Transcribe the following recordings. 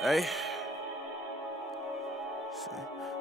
Hey.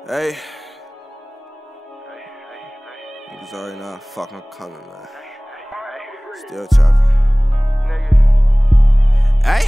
Hey. Niggas already know fuck I'm coming, man. Still chopping. Hey.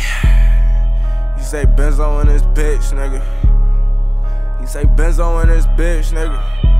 You say Benzzo in this bitch, nigga. You say Benzzo in this bitch, nigga.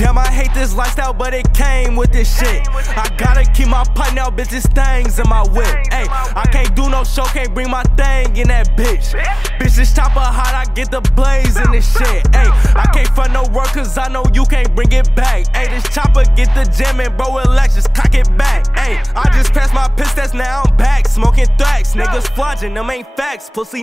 Damn, I hate this lifestyle, but it came with this shit. I gotta keep my pipe now, bitch, this things in my whip. Hey, I can't do no show, can't bring my thing in that bitch. Bitch, this chopper hot, I get the blaze in this shit. Hey, I can't fund no work, cause I know you can't bring it back. Hey, this chopper get the gym and bro, relax, just cock it back. Hey, I just passed my piss test, now I'm back, smoking thrax. Niggas flogging, them ain't facts. Pussy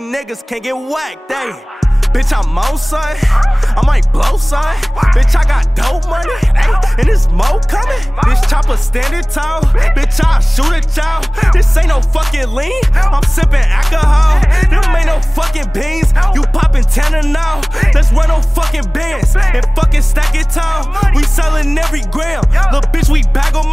niggas can't get whacked, hey. Bitch, I'm on son. I might blow son. Bitch, I got dope money. Ay, and this mo coming. This chopper standing tall. Bitch, I'll shoot a child. This ain't no fucking lean. I'm sipping alcohol. Them ain't no fucking beans. You popping tenner now. Let's run on fucking bands and fucking stack it tall. We selling every gram. Little bitch, we bag them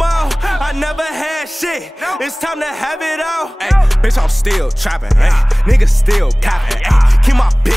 all. I never had shit. It's time to have it all. Ay, bitch, I'm still trapping. Ay, niggas still capping. Keep my big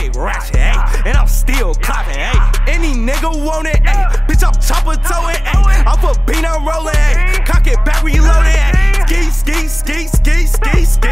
nigga want it, ayy. Bitch, I'm chopper towing, ayy. I'm for bean, I'm rolling, ayy. Cock it back, reload it, ayy. Ski, ski, ski, ski, ski, ski.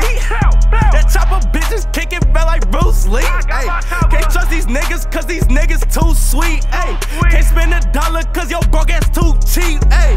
That chopper bitch is kicking back like Bruce Lee, ayy. Can't trust these niggas, cause these niggas too sweet, ayy. Can't spend a dollar, cause your broke ass too cheap, ayy.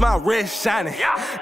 My wrist shining.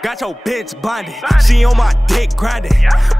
Got your bitch blinded. She on my dick grinding.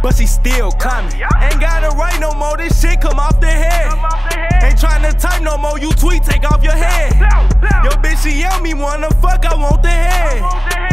But she still climbing. Ain't gotta write no more. This shit come off the head. Ain't trying to type no more. You tweet, take off your head. Yo, bitch, she yell me wanna fuck. I want the head.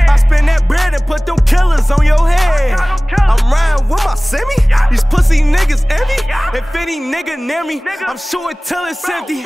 I spend that bread and put them killers on your head. I'm riding with my semi. These pussy niggas envy. If any nigga near me, I'm sure till it's empty.